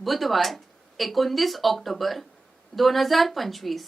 बुधवार एकोणतीस ऑक्टोबर दोन हजार पंचवीस.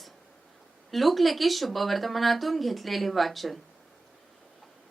लुकलेखी शुभवर्तमानातून घेतलेले वाचन.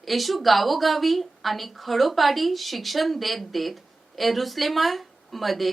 येशू गावोगावी आणि खडोपाडी शिक्षण देत देत एरुसलेमामध्ये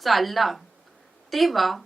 चालला. तेव्हा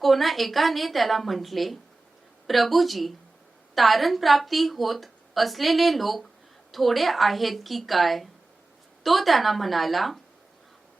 कोणा एकाने त्याला म्हटले प्रभूजी तारण प्राप्ती होत असलेले लोक थोडे आहेत की काय? तो त्यांना म्हणाला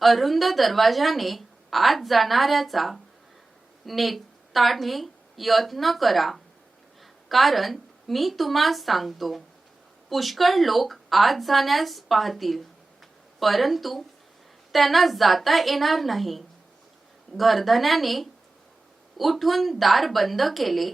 अरुंद दरवाजाने आत जाणाऱ्याचा नेताने यत्न करा. कारण मी तुम्हास सांगतो पुष्कळ लोक आत जाण्यास पाहतील परंतु त्यांना जाता येणार नाही. गर्दन्याने उठून दार बंद केले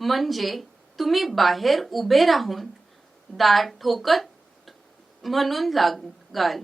म्हणजे तुम्ही बाहेर उभे राहून दार ठोकत म्हणून लागाल.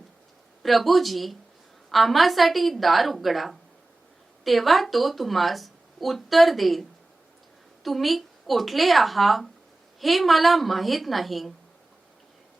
प्रभूजी आम्हासाठी दार उघडा. तेव्हा तो तुम्हास उत्तर देईल तुम्ही कुठले आहात हे मला माहीत नाही.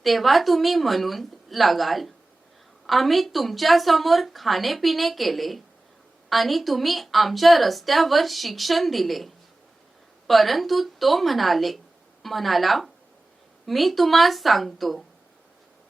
तेव्हा तुम्ही म्हणून लागाल आम्ही तुमच्यासमोर खाणेपिणे केले आणि तुम्ही आमच्या रस्त्यावर शिक्षण दिले. परंतु तो म्हणाले म्हणाला मी तुम्हाला सांगतो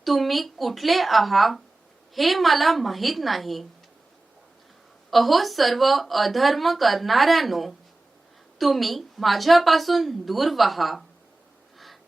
तुम्ही कुठले आहात हे मला माहीत नाही. अहो सर्व अधर्म करणाऱ्यानो तुम्ही माझ्यापासून दूर व्हा.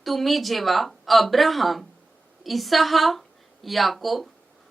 तुम्ही जेव्हा अब्राहम इसाहा याकोब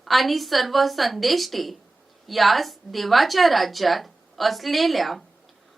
आणि सर्व संदेष्टे यास देवाच्या राज्यात असलेल्या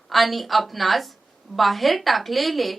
आणि आपणास बाहेर टाकलेले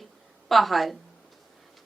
पाहाल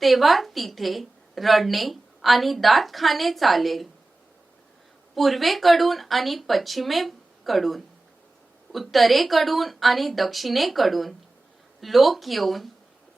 तेव्हा तिथे रडणे आणि दात खाणे चालेल. पूर्वेकडून आणि पश्चिमेकडून उत्तरेकडून आणि दक्षिणेकडून लोक येऊन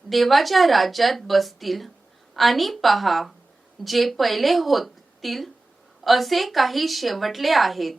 देवाच्या राज्यात बसतील आणि पहा जे पहिले होतील असे काही शेवटले आहेत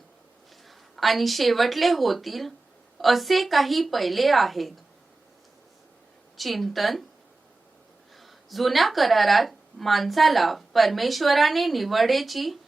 आणि शेवटले होतील असे काही पहिले आहेत. चिंतन. जुन्या करारात माणसाला परमेश्वराने निवडेची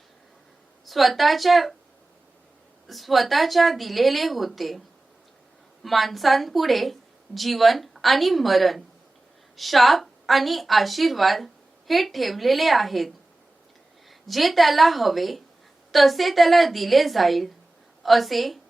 स्वतःच्या स्वतःच्या दिलेले होते. माणसांपुढे जीवन आणि मरण शाप आणि आशीर्वाद हे ठेवलेले आहेत. जे त्याला हवे तसे त्याला दिले जाईल असे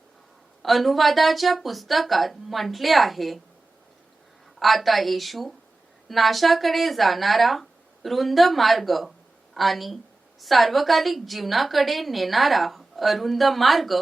अनुवादाच्या पुस्तकात म्हटले आहे. आता येशू नाशाकडे जाणारा रुंद मार्ग आणि सार्वकालिक जीवनाकडे नेणारा अरुंद मार्ग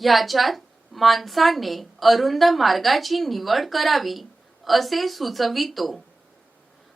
याच्यात माणसाने अरुंद मार्गाची निवड करावी असे सुचवितो.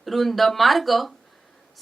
रुंद मार्ग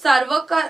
सार्वकार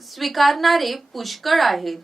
स्वीकारणारे पुष्कळ आहेत.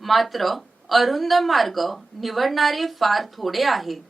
मात्र अरुंद मार्ग निवडणारे फार थोडे आहेत.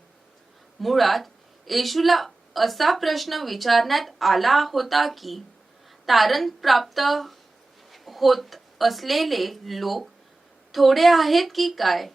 मुळात येशूला असा प्रश्न विचारण्यात आला होता की तारण प्राप्त होत असलेले लोक थोडे आहेत की काय?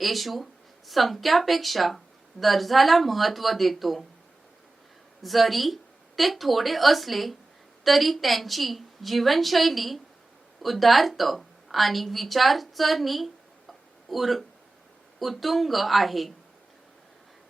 येशू संख्यापेक्षा दर्जाला महत्त्व देतो. जरी ते थोडे असले तरी त्यांची जीवनशैली उदार्त आणि विचारचरणी उर उतुंग आहे.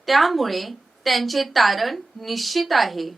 त्यामुळे त्यांचे तारण निश्चित आहे.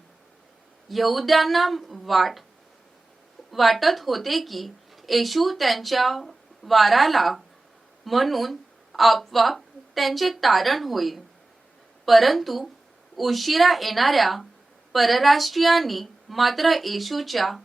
यहुद्यांना वाट वाटत होते की येशू त्यांच्या वाराला म्हणून आपोआप त्यांचे तारण होईल. परंतु उशिरा येणाऱ्या परराष्ट्रीयांनी मात्र येशूच्या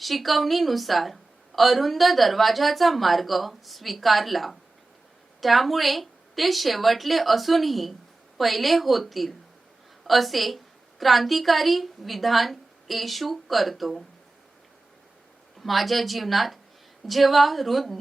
शिकवणीनुसार अरुंद दरवाजाचा मार्ग स्वीकारला. त्यामुळे ते शेवटले असूनही पहिले होतील असे क्रांतिकारी विधान येशू करतो. माझ्या जीवनात जेव्हा रुंद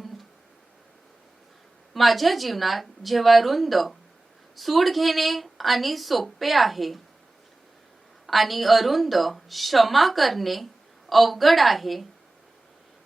माझ्या जीवनात जेव्हा रुंद सूड घेणे आणि सोपे आहे आणि अरुंद क्षमा करणे अवघड आहे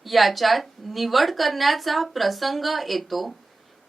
याच्यात निवड करण्याचा प्रसंग येतो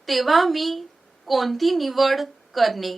तेव्हा मी कोणती निवड करणे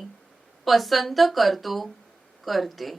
पसंत करतो करते.